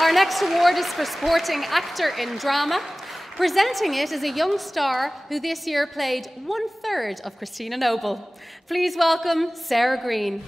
Our next award is for Supporting Actor in Drama. Presenting it is a young star who this year played one third of Christina Noble. Please welcome Sarah Greene.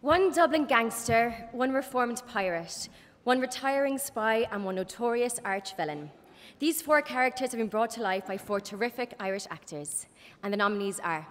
One Dublin gangster, one reformed pirate, one retiring spy, and one notorious arch villain. These four characters have been brought to life by four terrific Irish actors, and the nominees are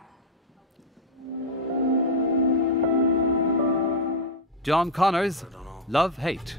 John Connors, Love Hate.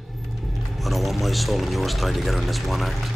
I don't want my soul and yours tied together in this one act.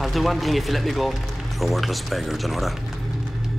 I'll do one thing if you let me go. You're a worthless beggar, do you know that?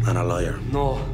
And a liar. No.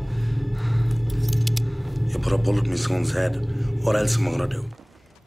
You put a bullet in my son's head. What else am I gonna do?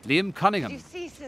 Liam Cunningham,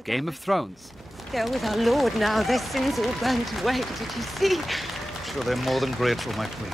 Game of Thrones. They're with our Lord now. Their sins all burnt away. Did you see? I'm sure, they're more than grateful, my queen.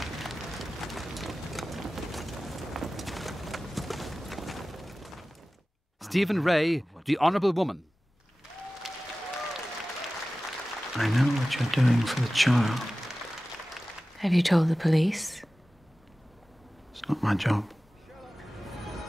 Stephen Rea, The Honourable Woman. I know what you're doing for the child. Have you told the police? It's not my job.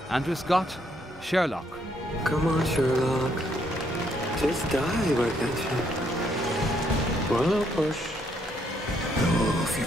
Andrew Scott, Sherlock. Come on, Sherlock. Just die, why can't you? Well, push. If you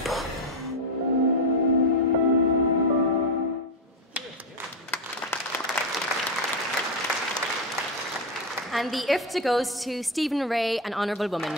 And the IFTA goes to Stephen Rea, an honourable woman.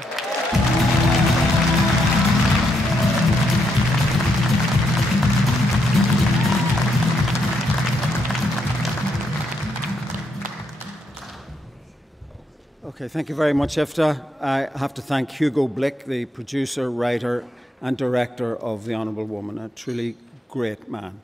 Okay, thank you very much, IFTA. I have to thank Hugo Blick, the producer, writer, and director of The Honourable Woman, a truly great man.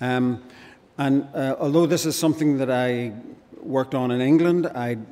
Um, and uh, although this is something that I worked on in England, I'd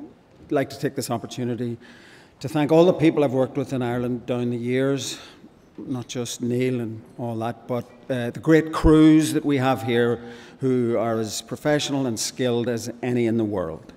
like to take this opportunity to thank all the people I've worked with in Ireland down the years, not just Neil and all that, but uh, the great crews that we have here who are as professional and skilled as any in the world.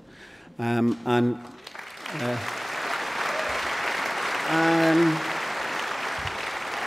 Um, and, uh, and,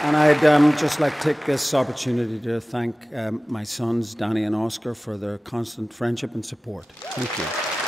and I'd um, just like to take this opportunity to thank um, my sons, Danny and Oscar, for their constant friendship and support. Thank you.